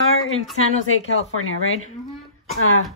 are in San Jose, California, right? Mm-hmm. Uh,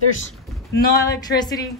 there's no electricity.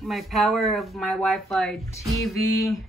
My power of my Wi-Fi, TV,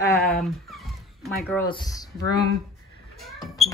um, my girl's room,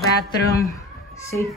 bathroom. See,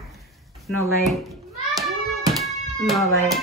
no light, no light,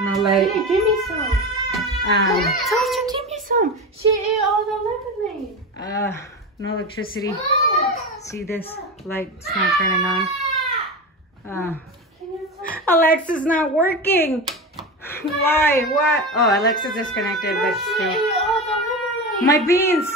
no light. Here, give me some. Um, Tasha, give me some. She ate all the lemonade. uh, no electricity. See this light's not turning on. Uh, tell? Alexa's not working. Why? What? Oh, Alexa's disconnected, but still. My beans.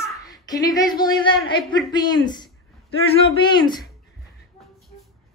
Can you guys believe that? I put beans. There's no beans.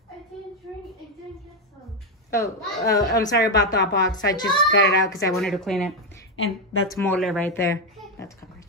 I didn't drink. I didn't get some. Oh, uh, I'm sorry about that box. I just got it out because I wanted to clean it. And that's mole right there. That's covered.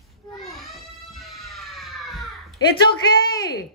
It's okay.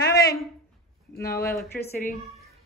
Coming. No electricity.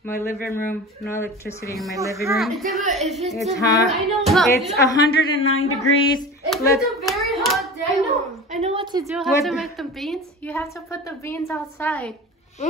My living room. No electricity in my living room. If it's, It's a hot. I know. It's 109 degrees. If Let's, it's a very hot day. I know. I know what to do. How What to make the beans? You have to put the beans outside. Yeah,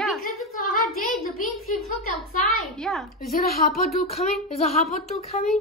Yeah. because it's a hot day. The beans can cook outside. Yeah. Is it a hot bottle coming? Is a hot bottle coming?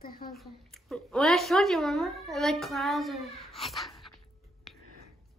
The hell's that? What I showed you, remember? Like clouds and.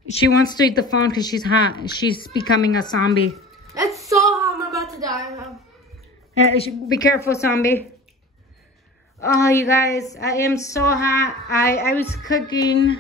She wants to eat the phone because she's hot. She's becoming a zombie. It's so hot. I'm about to die. Uh, Be careful, zombie. Oh, you guys, I am so hot. I, I was cooking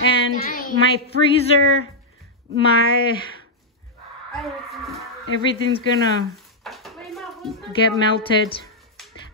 and my freezer, my, everything's gonna Wait, Mom, what's that? get melted.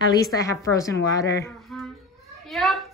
At least I have frozen water. Yep.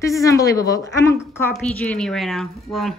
This is unbelievable. I'm gonna call PG&E right now. Well,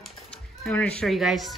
I wanted to show you guys.